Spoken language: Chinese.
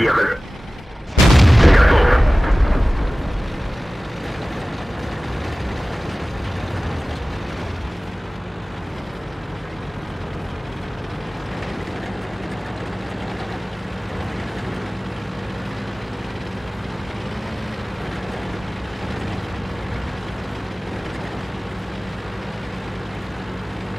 也很